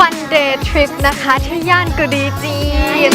วันเดทริปนะคะที่ย่านกระดีจีน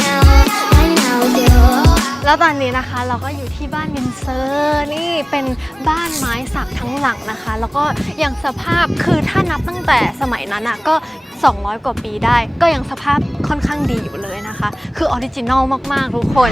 แล้วตอนนี้นะคะเราก็อยู่ที่บ้านวินเซอร์นี่เป็นบ้านไม้สักทั้งหลังนะคะ แล้วก็ยังสภาพคือถ้านับตั้งแต่สมัยนั้นอะก็ 200 กว่าปีได้ ก็ยังสภาพค่อนข้างดีอยู่เลยนะคะ คือออริจินอลมากๆทุกคน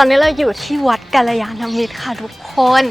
อนนี้เราอยู่ที่วัดกาลยานมิตรค่ะทุกคน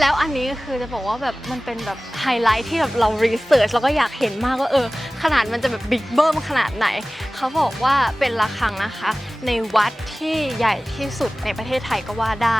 แล้วอันนี้ก็คือจะบอกว่าแบบมันเป็นแบบไฮไลท์ที่แบบเรารีเสิร์ชแล้วก็อยากเห็นมากว่าเออ ขนาดมันจะแบบบิ๊กเบิ้มขนาดไหน เขาบอกว่าเป็นระฆังนะคะ ในวัดที่ใหญ่ที่สุดในประเทศไทยก็ว่าได้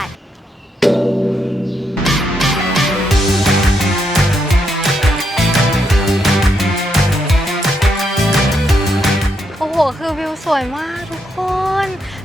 โอ้โห คือวิวสวยมาก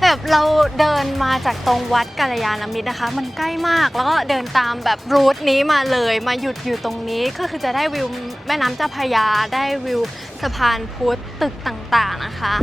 แบบเราเดินมาจากตรงวัดกาลยานมิตรนะคะ มันใกล้มากแล้วก็เดินตามแบบรูทนี้มาเลยมาหยุดอยู่ตรงนี้ก็คือจะได้วิวแม่น้ำเจ้าพระยาได้วิวสะพานพุทธตึกต่างๆนะคะ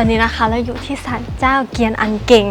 ตอนนี้นะคะเราอยู่ที่ศาลเจ้าเกียนอันเก่ง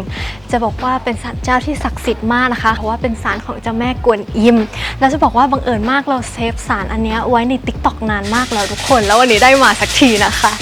จะบอกว่าเป็นศาลเจ้าที่ศักดิ์สิทธิ์มากนะคะ เพราะว่าเป็นศาลของเจ้าแม่กวนอิม แล้วจะบอกว่าบังเอิญมากเราเซฟศาลอันนี้ไว้ในติ๊กต็อกนานมากแล้วทุกคน แล้ววันนี้ได้มาสักทีนะคะ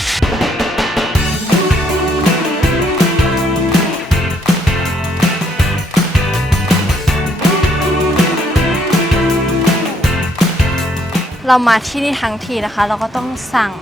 เรามาที่นี่ทั้งทีนะคะ เราก็ต้องสั่ง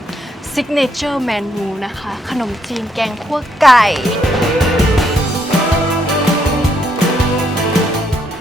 signature menu นะคะ ขนมจีนแกงคั่วไก่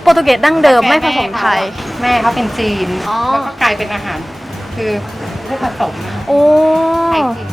โปรตุเกสดั้งเดิมไม่ผสมไทย แม่เขาเป็นจีน อ๋อ แล้วก็กลายเป็นอาหาร คือผู้ผสมนะคะโอ้ ไทยจีน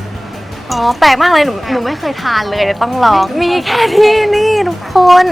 อ๋อ แปลกมากเลยหนูหนูไม่เคยทานเลยเดี๋ยวต้องลอง มีแค่ที่นี่ทุกคน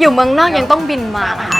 อยู่เมืองนอกยังต้องบินมานะค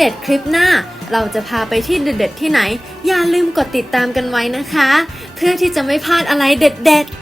เด็ดคลิปหน้า เราจะพาไปที่เด็ดๆที่ไหน อย่าลืมกดติดตามกันไว้นะคะ เพื่อที่จะไม่พลาดอะไรเด็ดๆ